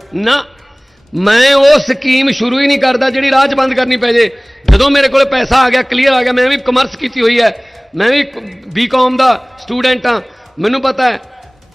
ਕਰੋ ਨਾ। ਮੈਂ ਉਹ ਸਕੀਮ ਸ਼ੁਰੂ ਹੀ ਨਹੀਂ ਕਰਦਾ ਜਿਹੜੀ ਰਾਹ 'ਚ ਬੰਦ ਕਰਨੀ ਪੈ ਜੇ। ਜਦੋਂ ਮੇਰੇ ਕੋਲੇ ਪੈਸਾ ਆ ਗਿਆ ਕਲੀਅਰ ਆ ਗਿਆ, ਮੈਂ ਵੀ ਕਮਰਸ ਕੀਤੀ ਹੋਈ ਹੈ। ਮੈਂ ਵੀ ਬੀਕਾਮ ਦਾ ਸਟੂਡੈਂਟ ਹਾਂ। ਮੈਨੂੰ ਪਤਾ ਹੈ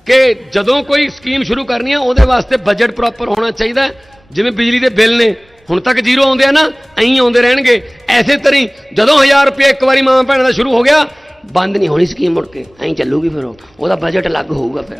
ਕਿ ਜਦੋਂ ਕੋਈ ਸਕੀਮ ਸ਼ੁਰੂ ਕਰਨੀ ਹੈ, ਉਹਦੇ ਵਾਸਤੇ ਬਜਟ ਪ੍ਰੋਪਰ ਹੋਣਾ ਚਾਹੀਦਾ ਜਿਵੇਂ ਬਿਜਲੀ ਦੇ ਬਿੱਲ ਨੇ, ਹੁਣ ਤੱਕ ਜ਼ੀਰੋ ਆਉਂਦੇ ਆ ਨਾ, ਐਂ ਆਉਂਦੇ ਰਹਿਣਗੇ। ਐਸੇ ਤਰ੍ਹਾਂ ਹੀ, ਜਦੋਂ 1000 ਰੁਪਏ ਇੱਕ ਵਾਰੀ ਮਾਂ ਭੈਣਾਂ ਦਾ ਸ਼ੁਰੂ ਹੋ ਗਿਆ, ਬੰਦ ਨਹੀਂ ਹੋਣੀ ਸਕੀਮ ਮੁੜ ਕੇ। ਐਂ ਚੱਲੂਗੀ ਫਿਰ ਉਹਦਾ ਬਜਟ ਅਲੱਗ ਹੋਊਗਾ ਫਿਰ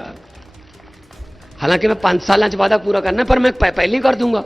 ਹਾਲਾਂਕਿ ਮੈਂ 5 ਸਾਲਾਂ ਚ ਵਾਅਦਾ ਪੂਰਾ ਕਰਨਾ, ਪਰ ਮੈਂ ਪਹਿ- ਪਹਿਲਾਂ ਹੀ ਕਰ ਦੂੰਗਾ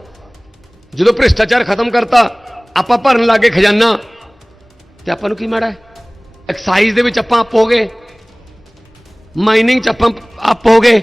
ਜਦੋਂ ਭ੍ਰਿਸ਼ਟਾਚਾਰ ਖਤਮ ਕਰਤਾ, ਆਪਾਂ ਭਰਨ ਲੱਗੇ ਖਜ਼ਾਨਾ। ਤੇ ਆਪਾਂ ਨੂੰ ਕੀ ਮਾੜਾ ਹੈ? ਐਕਸਾਈਜ਼ ਦੇ ਵਿੱਚ ਆਪਾਂ ਆਪ ਹੋ ਗਏ। ਮਾਈਨਿੰਗ ਚ ਆਪਾਂ ਆਪ ਹੋ ਗਏ।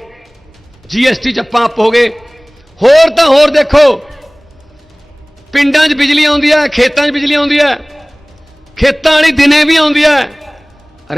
ਜੀਐਸਟੀ ਚ ਆਪਾਂ ਆਪ ਹੋ ਗਏ। ਹੋਰ ਤਾਂ ਹੋਰ ਦੇਖੋ। ਪਿੰਡਾਂ 'ਚ ਬਿਜਲੀ ਆਉਂਦੀ ਹੈ ਖੇਤਾਂ 'ਚ ਬਿਜਲੀ ਆਉਂਦੀ ਹੈ ਖੇਤਾਂ ਵਾਲੀ ਦਿਨੇ ਵੀ ਆਉਂਦੀ ਹੈ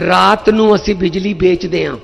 ਰਾਤ ਨੂੰ ਅਸੀਂ ਬਿਜਲੀ ਵੇਚਦੇ ਹਾਂ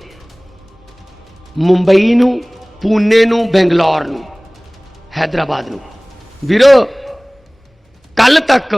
ਮੁੰਬਈ ਨੂੰ ਪੂਨੇ ਨੂੰ, ਬੰਗਲੌਰ ਨੂੰ ਹైదరాబాద్ ਨੂੰ। ਵੀਰੋ ਕੱਲ ਤੱਕ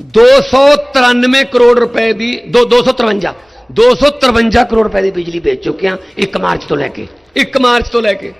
293 ਕਰੋੜ ਰੁਪਏ ਦੀ 253 253 ਕਰੋੜ ਰੁਪਏ ਦੀ ਬਿਜਲੀ ਵੇਚ ਚੁੱਕੇ ਆ 1 ਮਾਰਚ ਤੋਂ ਲੈ ਕੇ। 1 ਮਾਰਚ ਤੋਂ ਲੈ ਕੇ।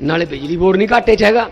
ਨਾਲੇ ਬਿਜਲੀ ਬੋਰਡ ਨਹੀਂ ਘਾਟੇ 'ਚ ਹੈਗਾ।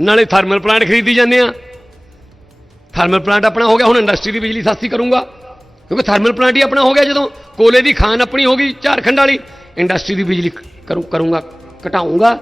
ਨਾਲੇ ਥਰਮਲ ਪਲਾਂਟ ਖਰੀਦੀ ਜਾਂਦੇ ਆ ਥਰਮਲ ਪਲਾਂਟ ਆਪਣਾ ਹੋ ਗਿਆ, ਹੁਣ ਇੰਡਸਟਰੀ ਦੀ ਬਿਜਲੀ ਸਸਤੀ ਕਰੂੰਗਾ। ਕਿਉਂਕਿ ਥਰਮਲ ਪਲਾਂਟ ਹੀ ਆਪਣਾ ਹੋ ਗਿਆ ਜਦੋਂ। ਕੋਲੇ ਦੀ ਖਾਨ ਆਪਣੀ ਹੋ ਗਈ, ਝਾਰਖੰਡ ਵਾਲੀ। ਇੰਡਸਟਰੀ ਦੀ ਬਿਜਲੀ ਕਰੂੰਗਾ। ਘਟਾਊਂਗਾ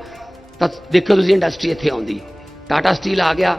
ਤਾਂ ਦੇਖੋ ਤੁਸੀਂ ਇੰਡਸਟਰੀ ਇੱਥੇ ਆਉਂਦੀ। ਟਾਟਾ ਸਟੀਲ ਆ ਗਿਆ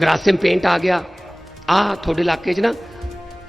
ਗ੍ਰਾਸਿਮ ਪੇਂਟ ਆ ਗਿਆ। ਆ ਤੁਹਾਡੇ ਇਲਾਕੇ 'ਚ ਨਾ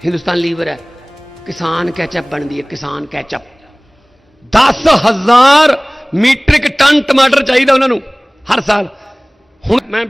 ਹਿੰਦੁਸਤਾਨ ਲੀਵਰ ਹੈ। ਕਿਸਾਨ ਕੈਚਅਪ ਬਣਦੀ ਹੈ, ਕਿਸਾਨ ਕੈਚਅਪ 10000 ਮੀਟ੍ਰਿਕ ਟਨ ਟਮਾਟਰ ਚਾਹੀਦਾ ਉਹਨਾਂ ਨੂੰ, ਹਰ ਸਾਲ। ਹੁਣ ਮੈਂ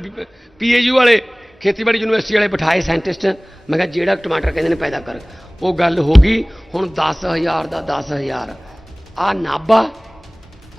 ਪੀਏਯੂ ਵਾਲੇ, ਖੇਤੀਬਾੜੀ ਯੂਨੀਵਰਸਿਟੀ ਵਾਲੇ ਬਿਠਾਏ ਸਾਇੰਟਿਸਟ ਮੈਂ ਕਿਹਾ, ਜਿਹੜਾ ਟਮਾਟਰ ਕਹਿੰਦੇ ਨੇ ਪੈਦਾ ਕਰ। ਉਹ ਗੱਲ ਹੋ ਗਈ, ਹੁਣ 10000 ਦਾ 10000 ਆ ਨਾਬਾ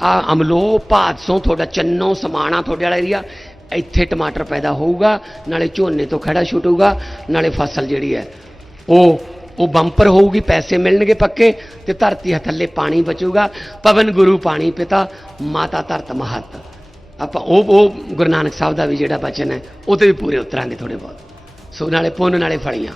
ਆ ਅਮਲੋਹ ਭਾਦਸੋਂ ਤੁਹਾਡਾ ਚੰਨੋ ਸਮਾਣਾ ਤੁਹਾਡੇ ਵਾਲਾ ਏਰੀਆ ਇੱਥੇ ਟਮਾਟਰ ਪੈਦਾ ਹੋਊਗਾ, ਨਾਲੇ ਝੋਨੇ ਤੋਂ ਖੜਾ ਛੁੱਟੂਗਾ ਨਾਲੇ ਫਸਲ ਜਿਹੜੀ ਹੈ, ਉਹ ਉਹ ਬੰਪਰ ਹੋਊਗੀ, ਪੈਸੇ ਮਿਲਣਗੇ ਪੱਕੇ, ਤੇ ਧਰਤੀ ਥੱਲੇ ਪਾਣੀ ਬਚੂਗਾ, ਪਵਨ ਗੁਰੂ ਪਾਣੀ ਪਿਤਾ, ਮਾਤਾ ਧਰਤ ਮਹਤ। ਆਪਾਂ ਉਹ ਉਹ ਗੁਰੂ ਨਾਨਕ ਸਾਹਿਬ ਦਾ ਵੀ ਜਿਹੜਾ ਬਚਨ ਹੈ ਉਹ ਤੇ ਵੀ ਪੂਰੇ ਉਤਰਾਂਗੇ ਥੋੜੇ ਬਹੁਤ। ਸੋ ਨਾਲੇ ਪੁੰਨ, ਨਾਲੇ ਫਲੀਆਂ।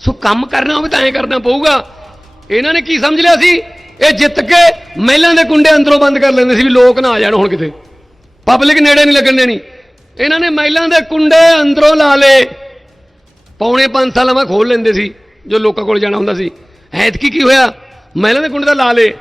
ਸੋ ਕੰਮ ਕਰਨਾ ਹੋਵੇ ਤਾਂ ਐਂ ਕਰਨਾ ਪਊਗਾ। ਇਹਨਾਂ ਨੇ ਕੀ ਸਮਝ ਲਿਆ ਸੀ? ਇਹ ਜਿੱਤ ਕੇ ਮਹਿਲਾਂ ਦੇ ਕੁੰਡੇ ਅੰਦਰੋਂ ਬੰਦ ਕਰ ਲੈਂਦੇ ਸੀ ਵੀ ਲੋਕ ਨਾ ਆ ਜਾਣ ਹੁਣ ਕਿਤੇ। ਪਬਲਿਕ ਨੇੜੇ ਨਹੀਂ ਲੱਗਣ ਦੇਣੀ। ਇਹਨਾਂ ਨੇ ਮਹਿਲਾਂ ਦੇ ਕੁੰਡੇ ਅੰਦਰੋਂ ਲਾ ਲਏ। ਪੌਣੇ 5 ਸਾਲਾਂ ਬਾਅਦ ਖੋਲ ਲੈਂਦੇ ਸੀ, ਜੋ ਲੋਕਾਂ ਕੋਲ ਜਾਣਾ ਹੁੰਦਾ ਸੀ। ਐਤਕੀ ਕੀ ਹੋਇਆ? ਮਹਿਲਾਂ ਦੇ ਕੁੰਡੇ ਦਾ ਲਾ ਲਏ।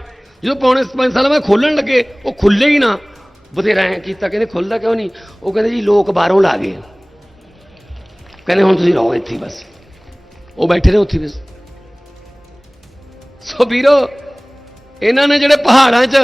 ਜਦੋਂ ਪੌਣੇ 5 ਸਾਲਾਂ ਬਾਅਦ ਖੋਲਣ ਲੱਗੇ, ਉਹ ਖੁੱਲੇ ਹੀ ਨਾ। ਬਥੇਰਾ ਐਂ ਕੀਤਾ, ਕਹਿੰਦੇ ਖੁੱਲਦਾ ਕਿਉਂ ਨਹੀਂ? ਉਹ ਕਹਿੰਦੇ ਜੀ ਲੋਕ ਬਾਹਰੋਂ ਲਾ ਗਏ ਕਹਿੰਦੇ ਹੁਣ ਤੁਸੀਂ ਰਹੋ ਇੱਥੇ ਬਸ। ਉਹ ਬੈਠੇ ਰਹੇ ਉੱਥੇ ਬਸ। ਸੋ ਵੀਰੋ ਇਹਨਾਂ ਨੇ ਜਿਹੜੇ ਪਹਾੜਾਂ 'ਚ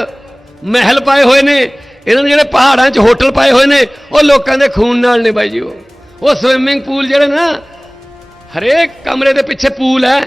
ਮਹਿਲ ਪਾਏ ਹੋਏ ਨੇ, ਇਹਨਾਂ ਨੇ ਜਿਹੜੇ ਪਹਾੜਾਂ 'ਚ ਹੋਟਲ ਪਾਏ ਹੋਏ ਨੇ, ਉਹ ਲੋਕਾਂ ਦੇ ਖੂਨ ਨਾਲ ਨੇ ਬਾਈ ਜੀ ਉਹ। ਉਹ ਸਵਿਮਿੰਗ ਪੂਲ ਜਿਹੜੇ ਨਾ ਹਰੇਕ ਕਮਰੇ ਦੇ ਪਿੱਛੇ ਪੂਲ ਹੈ,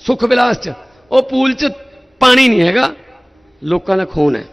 ਸੁਖ ਵਿਲਾਸ 'ਚ। ਉਹ ਪੂਲ 'ਚ ਪਾਣੀ ਨਹੀਂ ਹੈਗਾ, ਲੋਕਾਂ ਦਾ ਖੂਨ ਹੈ।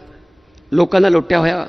ਲੋਕਾਂ ਦਾ ਲੁੱਟਿਆ ਹੋਇਆ,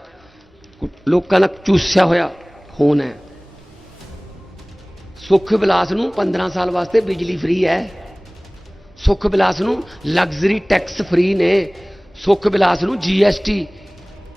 ਲੋਕਾਂ ਦਾ ਚੂਸਿਆ ਹੋਇਆ ਖੂਨ ਹੈ। ਸੁਖ ਵਿਲਾਸ ਨੂੰ 15 ਸਾਲ ਵਾਸਤੇ ਬਿਜਲੀ ਫ੍ਰੀ ਹੈ। ਸੁੱਖ ਵਿਲਾਸ ਨੂੰ ਲਗਜ਼ਰੀ ਟੈਕਸ ਫ੍ਰੀ ਨੇ। ਸੁੱਖ ਵਿਲਾਸ ਨੂੰ ਜੀਐਸਟੀ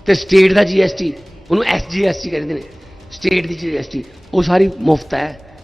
ਤੇ ਸਟੇਟ ਦਾ ਜੀਐਸਟੀ ਉਹਨੂੰ ਐਸਜੀਐਸਟੀ ਕਹਿੰਦੇ ਨੇ, ਸਟੇਟ ਦੀ ਜੀਐਸਟੀ ਉਹ ਸਾਰੀ ਮੁਫਤ ਹੈ।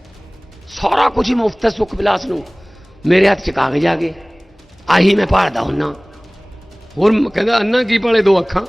ਸਾਰਾ ਕੁਝ ਹੀ ਮੁਫਤ ਹੈ ਸੁੱਖ ਵਿਲਾਸ ਨੂੰ। ਮੇਰੇ ਹੱਥ 'ਚ ਕਾਗਜ਼ ਆ ਗਏ। ਆਹੀ ਮੈਂ ਭਾਲਦਾ ਹੁੰਨਾ। ਹੋਰ ਕਹਿੰਦਾ, ਅੰਨਾ ਕੀ ਭਾਲੇ ਦੋ ਅੱਖਾਂ?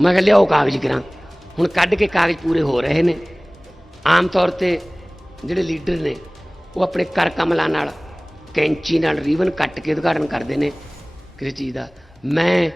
ਮੈਂ ਕਿਹਾ, ਲਿਆਓ ਕਾਗਜ਼ ਕਰਾਂ। ਹੁਣ ਕੱਢ ਕੇ ਕਾਗਜ਼ ਪੂਰੇ ਹੋ ਰਹੇ ਨੇ। ਆਮ ਤੌਰ ਤੇ ਜਿਹੜੇ ਲੀਡਰ ਨੇ, ਉਹ ਆਪਣੇ ਕਰ ਕਮਲਾਂ ਨਾਲ ਕੈਂਚੀ ਨਾਲ ਰੀਵਨ ਕੱਟ ਕੇ ਉਦਘਾਟਨ ਕਰਦੇ ਨੇ ਕਿਸੇ ਚੀਜ਼ ਦਾ। ਮੈਂ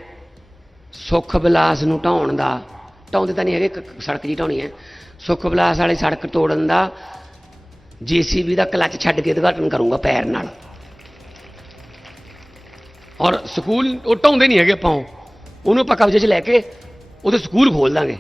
ਸੁੱਖ ਬਿਲਾਸ ਨੂੰ ਢਾਉਣ ਦਾ ਢਾਉਂਦੇ ਤਾਂ ਨਹੀਂ ਹੈਗੇ ਸੜਕ ਜੀ ਢਾਉਣੀ ਹੈ। ਸੁੱਖ ਵਿਲਾਸ ਵਾਲੀ ਸੜਕ ਤੋੜਨ ਦਾ, ਜੀਸੀਬੀ ਦਾ ਕਲੱਚ ਛੱਡ ਕੇ ਉਦਘਾਟਨ ਕਰੂੰਗਾ ਪੈਰ ਨਾਲ। ਔਰ ਸਕੂਲ ਉਹ ਢਾਉਂਦੇ ਨਹੀਂ ਹੈਗੇ ਆਪਾਂ ਉਹਨੂੰ ਆਪਾਂ ਕਬਜ਼ੇ 'ਚ ਲੈ ਕੇ ਉਹਦੇ ਸਕੂਲ ਖੋਲ ਦਾਂਗੇ।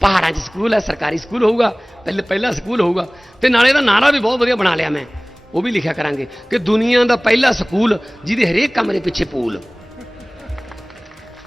ਪਹਾੜਾਂ 'ਚ ਸਕੂਲ ਹੈ, ਸਰਕਾਰੀ ਸਕੂਲ ਹੋਊਗਾ ਪਹਿਲੇ ਪਹਿਲਾ ਸਕੂਲ ਹੋਊਗਾ। ਤੇ ਨਾਲੇ ਦਾ ਨਾਰਾ ਵੀ ਬਹੁਤ ਵਧੀਆ ਬਣਾ ਲਿਆ ਮੈਂ। ਉਹ ਵੀ ਲਿਖਿਆ ਕਰਾਂਗੇ ਕਿ ਦੁਨੀਆ ਦਾ ਪਹਿਲਾ ਸਕੂਲ ਜਿਹਦੇ ਹਰੇਕ ਕਮਰੇ ਪਿੱਛੇ ਪੂਲ।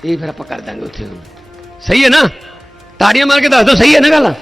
ਇਹ ਫਿਰ ਆਪਾਂ ਕਰ ਦਾਂਗੇ ਉੱਥੇ ਸਹੀ ਹੈ ਨਾ? ਤਾੜੀਆਂ ਮਾਰ ਕੇ ਦੱਸ ਦਿਓ, ਸਹੀ ਹੈ ਨਾ ਗੱਲ?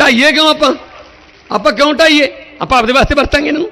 ਢਾਈਏ ਕਿਉਂ ਆਪਾਂ? ਆਪਾਂ ਕਿਉਂ ਢਾਈਏ? ਆਪਾਂ ਆਪਦੇ ਵਾਸਤੇ ਵਰਤਾਂਗੇ ਇਹਨੂੰ।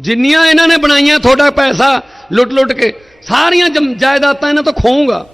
ਜਿੰਨੀਆਂ ਇਹਨਾਂ ਨੇ ਬਣਾਈਆਂ ਤੁਹਾਡਾ ਪੈਸਾ ਲੁੱਟ ਲੁੱਟ ਕੇ, ਸਾਰੀਆਂ ਜਮ- ਜਾਇਦਾਦਾਂ ਇਹਨਾਂ ਤੋਂ ਖੋਊਗਾ।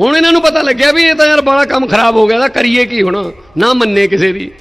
ਹੁਣ ਇਹਨਾਂ ਨੂੰ ਪਤਾ ਲੱਗਿਆ ਵੀ ਇਹ ਤਾਂ ਯਾਰ ਬੜਾ ਕੰਮ ਖਰਾਬ ਹੋ ਗਿਆ ਤਾਂ ਕਰੀਏ ਕੀ ਹੁਣ? ਨਾ ਮੰਨੇ ਕਿਸੇ ਦੀ।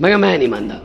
ਮੈਂ ਕਿਹਾ, ਮੈਂ ਨਹੀਂ ਮੰਨਦਾ।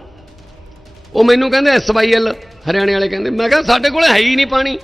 ਉਹ ਮੈਨੂੰ ਕਹਿੰਦੇ ਐਸਵਾਈਐਲ ਹਰਿਆਣੇ ਵਾਲੇ ਕਹਿੰਦੇ, ਮੈਂ ਕਿਹਾ, ਸਾਡੇ ਕੋਲ ਹੈ ਹੀ ਨਹੀਂ ਪਾਣੀ।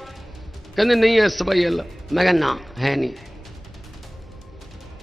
ਕਹਿੰਦੇ, ਨਹੀਂ, ਐਸ ਵਾਈ ਐਲ। ਮੈਂ ਕਿਹਾ, ਨਾ, ਹੈ ਨਹੀਂ।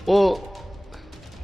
ਉਹ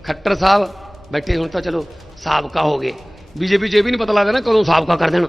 ਖੱਟਰ ਸਾਹਿਬ ਬੈਠੇ ਹੁਣ ਤਾਂ ਚਲੋ ਸਾਬਕਾ ਹੋ ਗਏ। ਬੀਜੇਪੀ 'ਚ ਇਹ ਵੀ ਨਹੀਂ ਪਤਾ ਲੱਗਦਾ ਨਾ ਕਦੋਂ ਸਾਬਕਾ ਕਰ ਦੇਣ।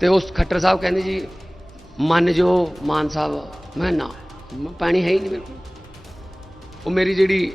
ਤੇ ਉਸ ਖੱਟਰ ਸਾਹਿਬ ਕਹਿੰਦੇ ਜੀ, ਮੰਨ ਜੋ ਮਾਨ ਸਾਹਿਬ। ਮੈਂ ਨਾ। ਪਾਣੀ ਹੈ ਹੀ ਨਹੀਂ ਬਿਲਕੁਲ। ਉਹ ਮੇਰੀ ਜਿਹੜੀ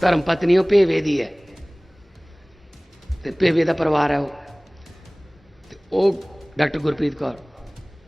ਧਰਮ ਪਤਨੀ, ਉਹ ਭੇਵੇ ਦੀ ਹੈ। ਤੇ ਭੇਵੇ ਦਾ ਪਰਿਵਾਰ ਹੈ ਉਹ। ਉਹ ਡਾਕਟਰ ਗੁਰਪ੍ਰੀਤ ਕੌਰ।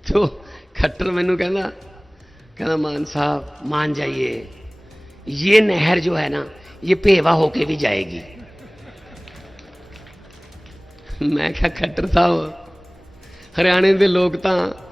ਜੋ ਖੱਟਰ ਮੈਨੂੰ ਕਹਿੰਦਾ ਕਹਿੰਦਾ, ਮਾਨ ਸਾਹਿਬ, ਮਾਨ ਜਾਈਏ। ਇਹ ਨਹਿਰ ਜੋ ਹੈ ਨਾ, ਇਹ ਭੇਵਾ ਹੋ ਕੇ ਵੀ ਜਾਏਗੀ। ਮੈਂ ਕਿਹਾ, ਖੱਟਰ ਸਾਹਿਬ, ਹਰਿਆਣੇ ਦੇ ਲੋਕ ਤਾਂ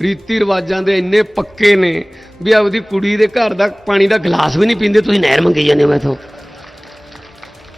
ਰੀਤੀ ਰਿਵਾਜਾਂ ਦੇ ਇੰਨੇ ਪੱਕੇ ਨੇ ਵੀ ਆਪਦੀ ਕੁੜੀ ਦੇ ਘਰ ਦਾ ਪਾਣੀ ਦਾ ਗਲਾਸ ਵੀ ਨਹੀਂ ਪੀਂਦੇ, ਤੁਸੀਂ ਨਹਿਰ ਮੰਗੀ ਜਾਂਦੇ ਹੋ ਮੈਥੋਂ।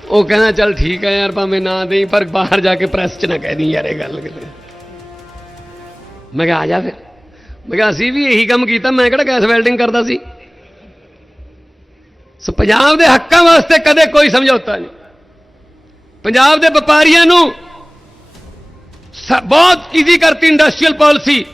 ਉਹ ਕਹਿੰਦਾ, ਚੱਲ ਠੀਕ ਹੈ ਯਾਰ, ਭਾਵੇਂ ਨਾ ਦੇਈ, ਪਰ ਬਾਹਰ ਜਾ ਕੇ ਪ੍ਰੈਸ 'ਚ ਨਾ ਕਹਿ ਦੀ ਯਾਰ, ਇਹ ਗੱਲ ਕਿਤੇ। ਮੈਂ ਕਿਹਾ, ਆ ਜਾ ਫਿਰ। ਮੈਂ ਕਿਹਾ, ਅਸੀਂ ਵੀ ਇਹੀ ਕੰਮ ਕੀਤਾ, ਮੈਂ ਕਿਹੜਾ ਗੈਸ ਵੈਲਡਿੰਗ ਕਰਦਾ ਸੀ? ਸੋ, ਪੰਜਾਬ ਦੇ ਹੱਕਾਂ ਵਾਸਤੇ ਕਦੇ ਕੋਈ ਸਮਝੌਤਾ ਨਹੀਂ। ਪੰਜਾਬ ਦੇ ਵਪਾਰੀਆਂ ਨੂੰ ਬਹੁਤ ਈਜ਼ੀ ਕਰਤੀ ਇੰਡਸਟਰੀਅਲ ਪਾਲਿਸੀ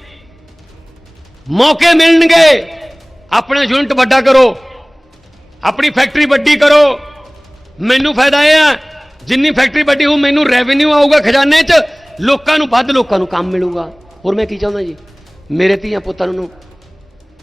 ਮੌਕੇ ਮਿਲਣਗੇ। ਆਪਣਾ ਯੂਨਿਟ ਵੱਡਾ ਕਰੋ। ਆਪਣੀ ਫੈਕਟਰੀ ਵੱਡੀ ਕਰੋ। ਮੈਨੂੰ ਫਾਇਦਾ ਇਹ ਆ, ਜਿੰਨੀ ਫੈਕਟਰੀ ਵੱਡੀ ਹੋ ਮੈਨੂੰ ਰੈਵਨਿਊ ਆਊਗਾ ਖਜ਼ਾਨੇ 'ਚ। ਲੋਕਾਂ ਨੂੰ, ਵੱਧ ਲੋਕਾਂ ਨੂੰ ਕੰਮ ਮਿਲੂਗਾ। ਹੋਰ ਮੈਂ ਕੀ ਚਾਹੁੰਦਾ ਜੀ? ਮੇਰੇ ਧੀਆਂ ਪੁੱਤਾਂ ਨੂੰ,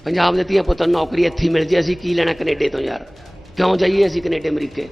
ਪੰਜਾਬ ਦੇ ਧੀਆਂ ਪੁੱਤਾਂ ਨੂੰ ਨੌਕਰੀ ਇੱਥੇ ਮਿਲ ਜੇ। ਅਸੀਂ ਕੀ ਲੈਣਾ ਕੈਨੇਡਾ ਤੋਂ ਯਾਰ? ਕਿਉਂ ਜਾਈਏ ਅਸੀਂ ਕੈਨੇਡਾ, ਅਮਰੀਕੇ?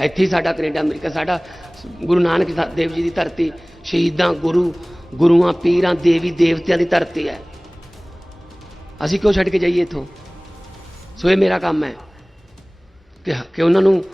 ਇੱਥੇ ਸਾਡਾ ਕੈਨੇਡਾ, ਅਮਰੀਕਾ, ਸਾਡਾ ਗੁਰੂ ਨਾਨਕ ਦੇਵ ਜੀ ਦੀ ਧਰਤੀ, ਸ਼ਹੀਦਾਂ, ਗੁਰੂ, ਗੁਰੂਆਂ, ਪੀਰਾਂ, ਦੇਵੀ, ਦੇਵਤਿਆਂ ਦੀ ਧਰਤੀ ਹੈ। ਅਸੀਂ ਕਿਉਂ ਛੱਡ ਕੇ ਜਾਈਏ ਇੱਥੋਂ? ਸੋ ਇਹ ਮੇਰਾ ਕੰਮ ਹੈ ਕਿ ਕਿ ਉਹਨਾਂ ਨੂੰ,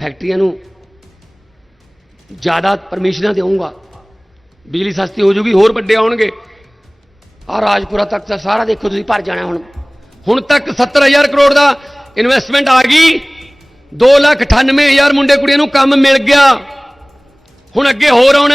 ਫੈਕਟਰੀਆਂ ਨੂੰ ਜ਼ਿਆਦਾ ਪਰਮਿਸ਼ਨਾਂ ਦੇਵਾਂਗਾ ਬਿਜਲੀ ਸਸਤੀ ਹੋ ਜੂਗੀ, ਹੋਰ ਵੱਡੇ ਆਉਣਗੇ। ਆ ਰਾਜਪੁਰਾ ਤੱਕ ਤਾਂ ਸਾਰਾ ਦੇਖੋ ਤੁਸੀਂ ਭਰ ਜਾਣਾ ਹੁਣ। ਹੁਣ ਤੱਕ 70000 ਕਰੋੜ ਦਾ ਇਨਵੈਸਟਮੈਂਟ ਆ ਗਈ। 298000 ਮੁੰਡੇ ਕੁੜੀਆਂ ਨੂੰ ਕੰਮ ਮਿਲ ਗਿਆ। ਹੁਣ ਅੱਗੇ ਹੋਰ ਆਉਣਾ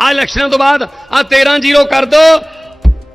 ਆ ਇਲੈਕਸ਼ਨਾਂ ਤੋਂ ਬਾਅਦ ਆ 13 ਜ਼ੀਰੋ ਕਰ ਦੋ।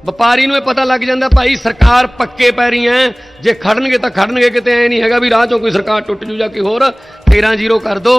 ਵਪਾਰੀ ਨੂੰ ਇਹ ਪਤਾ ਲੱਗ ਜਾਂਦਾ, ਭਾਈ, ਸਰਕਾਰ ਪੱਕੇ ਪੈ ਰਹੀ ਐ ਜੇ ਖੜਨਗੇ ਤਾਂ ਖੜਨਗੇ ਕਿਤੇ ਐ ਨਹੀਂ ਹੈਗਾ ਵੀ ਰਾਹ ਚੋਂ ਕੋਈ ਸਰਕਾਰ ਟੁੱਟ ਜੂ ਜਾਂ ਕੋਈ ਹੋਰ। 13 ਜ਼ੀਰੋ ਕਰ ਦੋ।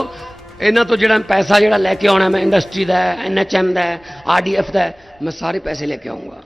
ਇਹਨਾਂ ਤੋਂ ਜਿਹੜਾ ਪੈਸਾ ਜਿਹੜਾ ਲੈ ਕੇ ਆਉਣਾ ਮੈਂ, ਇੰਡਸਟਰੀ ਦਾ ਐਨਐਚਐਮ ਦਾ ਆਰਡੀਐਫ ਦਾ ਮੈਂ ਸਾਰੇ ਪੈਸੇ ਲੈ ਕੇ ਆਉਂਗਾ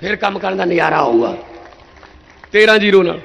ਫਿਰ ਕੰਮ ਕਰਨ ਦਾ ਨਜ਼ਾਰਾ ਆਊਗਾ। 13 ਜ਼ੀਰੋ ਨਾਲ।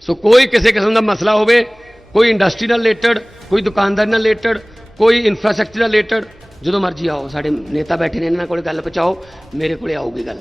ਸੋ ਕੋਈ ਕਿਸੇ ਕਿਸਮ ਦਾ ਮਸਲਾ ਹੋਵੇ, ਕੋਈ ਇੰਡਸਟਰੀ ਨਾਲ ਰਿਲੇਟਡ ਕੋਈ ਦੁਕਾਨਦਾਰੀ ਨਾਲ ਰਿਲੇਟਡ ਕੋਈ ਇਨਫਰਾਸਟ੍ਰਕਚਰ ਨਾਲ ਰਿਲੇਟਡ ਜਦੋਂ ਮਰਜ਼ੀ ਆਓ, ਸਾਡੇ ਨੇਤਾ ਬੈਠੇ ਨੇ, ਇਹਨਾਂ ਕੋਲ ਗੱਲ ਪਹੁੰਚਾਓ, ਮੇਰੇ ਕੋਲੇ ਆਊਗੀ ਗੱਲ।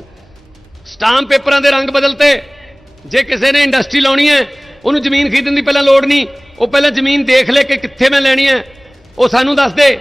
ਸਟਾਂਪ ਪੇਪਰਾਂ ਦੇ ਰੰਗ ਬਦਲਤੇ। ਜੇ ਕਿਸੇ ਨੇ ਇੰਡਸਟਰੀ ਲਾਉਣੀ ਹੈ, ਉਹਨੂੰ ਜ਼ਮੀਨ ਖਰੀਦਣ ਦੀ ਪਹਿਲਾਂ ਲੋੜ ਨਹੀਂ। ਉਹ ਪਹਿਲਾਂ ਜ਼ਮੀਨ ਦੇਖ ਲੈ ਕਿ ਕਿੱਥੇ ਮੈਂ ਲੈਣੀ ਹੈ। ਉਹ ਸਾਨੂੰ ਦੱਸ ਦੇ।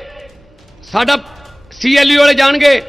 ਸਾਡਾ ਸੀਐਲਯੂ ਵਾਲੇ ਜਾਣਗੇ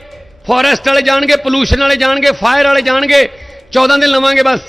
ਫੋਰੈਸਟ ਵਾਲੇ ਜਾਣਗੇ ਪੋਲੂਸ਼ਨ ਵਾਲੇ ਜਾਣਗੇ ਫਾਇਰ ਵਾਲੇ ਜਾਣਗੇ। 14 ਦਿਨ ਲਵਾਂਗੇ ਬਸ।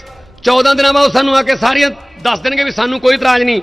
14 ਦਿਨਾਂ ਬਾਅਦ ਉਹ ਸਾਨੂੰ ਆ ਕੇ ਸਾਰੀਆਂ ਦੱਸ ਦੇਣਗੇ ਵੀ ਸਾਨੂੰ ਕੋਈ ਇਤਰਾਜ਼ ਨਹੀਂ।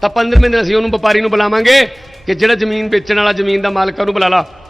ਤਾਂ 15ਵੇਂ ਦਿਨ ਅਸੀਂ ਉਹਨੂੰ ਵਪਾਰੀ ਨੂੰ ਬੁਲਾਵਾਂਗੇ। ਕਿ ਜਿਹੜਾ ਜ਼ਮੀਨ ਵੇਚਣ ਵਾਲਾ, ਜ਼ਮੀਨ ਦਾ ਮਾਲਕ ਉਹਨੂੰ ਬੁਲਾ ਲਾ।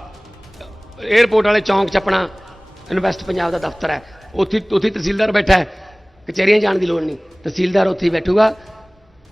에어ਪੋਰਟ ਵਾਲੇ ਚੌਂਕ 'ਚ ਆਪਣਾ ਇਨਵੈਸਟ ਪੰਜਾਬ ਦਾ ਦਫ਼ਤਰ ਹੈ। ਉੱਥੇ ਉੱਥੇ ਤਹਿਸੀਲਦਾਰ ਬੈਠਾ ਹੈ। ਕਚਹਿਰੀਆਂ ਜਾਣ ਦੀ ਲੋੜ ਨਹੀਂ। ਤਹਿਸੀਲਦਾਰ ਉੱਥੇ ਬੈਠੂਗਾ।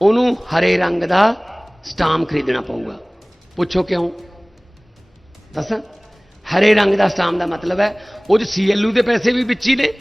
ਉਹਨੂੰ ਹਰੇ ਰੰਗ ਦਾ ਸਟਾਮ ਖਰੀਦਣਾ ਪਊਗਾ। ਪੁੱਛੋ ਕਿਉਂ? ਦੱਸ। ਹਰੇ ਰੰਗ ਦਾ ਸਟਾਮ ਦਾ ਮਤਲਬ ਹੈ, ਉਹ 'ਚ ਸੀਐਲਯੂ ਦੇ ਪੈਸੇ ਵੀ ਵਿੱਚ ਹੀ ਨੇ,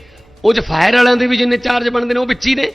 ਉਹ 'ਚ ਫਾਇਰ ਵਾਲਿਆਂ ਦੇ ਵੀ ਜਿੰਨੇ ਚਾਰਜ ਬਣਦੇ ਨੇ, ਉਹ ਵਿੱਚ ਹੀ ਨੇ।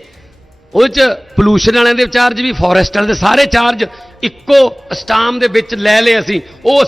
ਉਹ 'ਚ ਪੋਲੂਸ਼ਨ ਵਾਲਿਆਂ ਦੇ ਚਾਰਜ ਵੀ ਫੋਰੈਸਟ ਵਾਲਿਆਂ ਦੇ ਸਾਰੇ ਚਾਰਜ ਇੱਕੋ ਸਟਾਮ ਦੇ ਵਿੱਚ ਲੈ ਲਏ ਅਸੀਂ। ਉਹ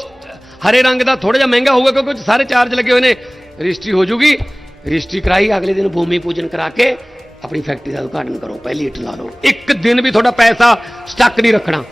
ਹਰੇ ਰੰਗ ਦਾ ਥੋੜਾ ਜਿਹਾ ਮਹਿੰਗਾ ਹੋਊਗਾ ਕਿਉਂਕਿ ਉਹ 'ਚ ਸਾਰੇ ਚਾਰਜ ਲੱਗੇ ਹੋਏ ਨੇ। ਰਜਿਸਟਰੀ ਹੋ ਜੂਗੀ, ਰਜਿਸਟਰੀ ਕਰਾਈ, ਅਗਲੇ ਦਿਨ ਭੂਮੀ ਪੂਜਨ ਕਰਾ ਕੇ ਆਪਣੀ ਫੈਕਟਰੀ ਦਾ ਉਦਘਾਟਨ ਕਰੋ, ਪਹਿਲੀ ਇੱਟ ਲਾ ਲਓ। ਇੱਕ ਦਿਨ ਵੀ ਤੁਹਾਡਾ ਪੈਸਾ ਸਟੱਕ ਨਹੀਂ ਰੱਖਣਾ।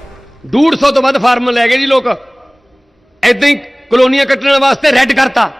150 ਤੋਂ ਵੱਧ ਫਾਰਮ ਲੈ ਗਏ ਜੀ ਲੋਕ। ਐਦਾਂ ਹੀ ਕਲੋਨੀਆਂ ਕੱਟਣ ਵਾਸਤੇ ਰੈੱਡ ਕਰਤਾ।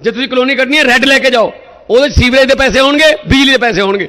ਜੇ ਤੁਸੀਂ ਕਲੋਨੀ ਕੱਟਣੀ ਹੈ ਰੈੱਡ ਲੈ ਕੇ ਜਾਓ। ਉਹਦੇ 'ਚ ਸੀਵਰੇਜ ਦੇ ਪੈਸੇ ਹੋਣਗੇ, ਬਿਜਲੀ ਦੇ ਪੈਸੇ ਹੋਣਗੇ।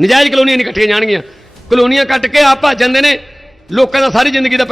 ਨਜਾਇਜ਼ ਕਲੋਨੀਆਂ ਨਹੀਂ ਇਕੱਠੀਆਂ ਜਾਣਗੀਆਂ। ਕਲੋਨੀਆਂ ਕੱਟ ਕੇ ਆਪ ਭੱਜ ਜਾਂਦੇ ਨੇ, ਲੋਕਾਂ ਦਾ ਸਾਰੀ ਜ਼ਿੰਦਗੀ ਦਾ